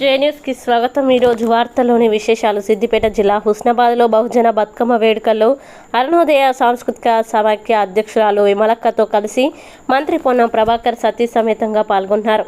జే స్వాగతం. ఈరోజు వార్తల్లోని విశేషాలు. సిద్దిపేట జిల్లా హుస్నాబాద్లో బహుజన బతుకమ్మ వేడుకల్లో అరుణోదయ సాంస్కృతిక సమాఖ్య అధ్యక్షురాలు విమలక్కతో కలిసి మంత్రి పొన్నం ప్రభాకర్ సతీ సమేతంగా పాల్గొన్నారు.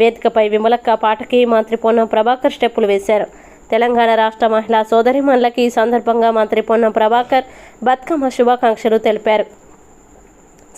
వేదికపై విమలక్క పాటకి మంత్రి పొన్నం ప్రభాకర్ స్టెప్పులు వేశారు. తెలంగాణ రాష్ట్ర మహిళా సోదరిమణులకి ఈ సందర్భంగా మంత్రి పొన్నం ప్రభాకర్ బతుకమ్మ శుభాకాంక్షలు తెలిపారు.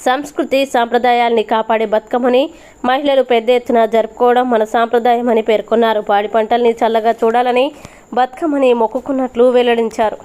సంస్కృతి సాంప్రదాయాల్ని కాపాడే బతుకమ్మని మహిళలు పెద్ద ఎత్తున జరుపుకోవడం మన సాంప్రదాయమని పేర్కొన్నారు. పాడి పంటల్ని చల్లగా చూడాలని బతుకమ్మని మొక్కుకున్నట్లు వెల్లడించారు.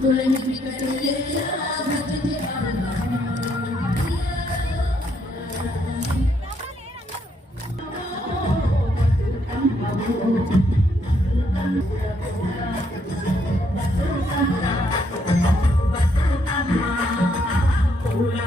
Pula,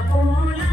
pula,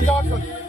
Mandato.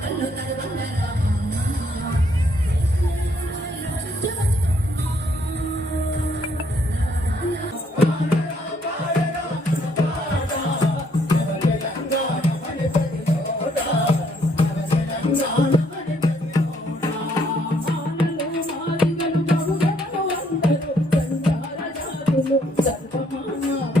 Não.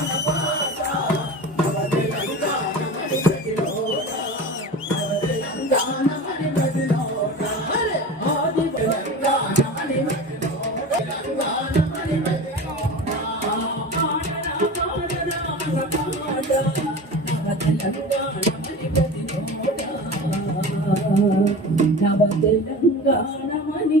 నవ తెలంగాణమని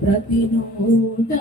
ప్రతి నోట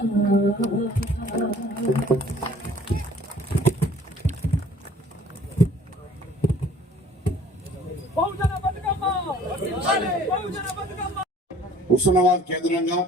హుస్నాబాద్ కేంద్రంగా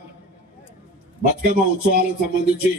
బతుకమ్మ ఉత్సవాలకు సంబంధించి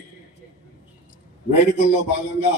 వేడుకల్లో భాగంగా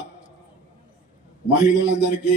మహిళలందరికీ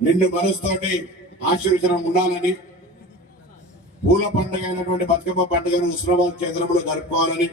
నిండు మనసుతోటి ఆశీర్వచనం ఉండాలని పూల పండుగ అయినటువంటి బతుకమ్మ పండుగను హుస్నాబాద్ కేంద్రంలో జరుపుకోవాలని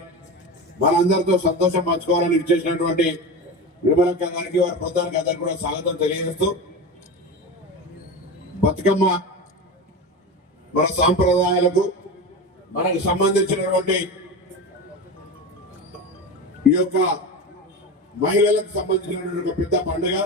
మనందరితో సంతోషం పంచుకోవాలని ఇచ్చేసినటువంటి విమలక్క గారికి వారి బృందానికి అందరికి కూడా స్వాగతం తెలియజేస్తూ బతుకమ్మ మన సాంప్రదాయాలకు మనకు సంబంధించినటువంటి ఈ యొక్క మహిళలకు సంబంధించినటువంటి ఒక పెద్ద పండుగ.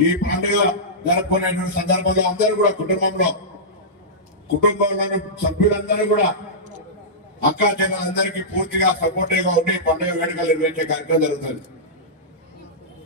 ఈ పండుగ జరుపుకునేటువంటి సందర్భంలో అందరూ కూడా కుటుంబంలో కుటుంబంలోని సభ్యులందరూ కూడా అక్కా చెల్లెలందరికీ పూర్తిగా సపోర్టివ్గా ఉండి పండుగ వేడుకలు నిర్వహించే కార్యక్రమం జరుగుతుంది.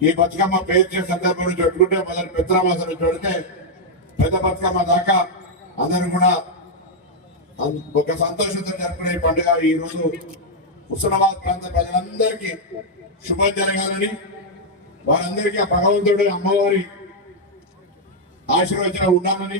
ఈ బతుకమ్మ పేర్చే సందర్భం నుంచి మొదటి మిత్రమాసం చూడితే పెద్ద బతుకమ్మ దాకా అందరూ కూడా ఒక సంతోషంతో జరుపుకునే ఈ పండుగ. ఈ రోజు హుస్నాబాద్ ప్రాంత ప్రజలందరికీ శుభం జరగాలని వారందరికీ ఆ భగవంతుడు అమ్మవారి ఆశీర్వచనం ఉండాలని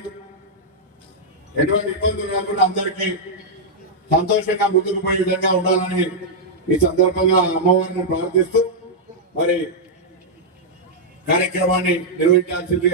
ఎటువంటి ఇబ్బందులు లేకుండా అందరికీ సంతోషంగా ముందుకు పోయే విధంగా ఉండాలని ఈ సందర్భంగా అమ్మవారిని ప్రార్థిస్తూ మరి కార్యక్రమాన్ని నిర్వహించాల్సింది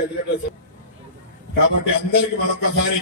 కాబట్టి అందరికీ మరొకసారి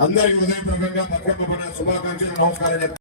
అందరికీ హృదయపూర్వకంగా బతుకమ్మ శుభాకాంక్షలు నమస్కారం